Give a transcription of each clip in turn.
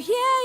here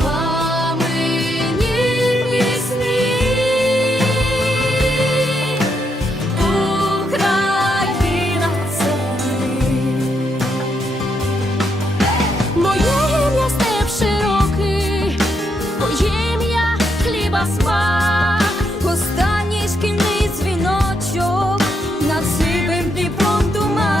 хліба спа, останній шкільний дзвіночок над сивим Дніпром дума,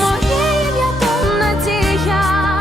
моє ім'я то надія,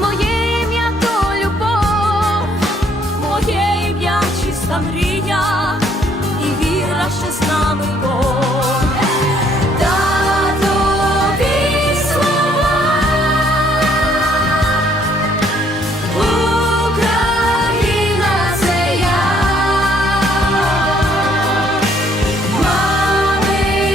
моє ім'я то любов, моє ім'я чиста мрія.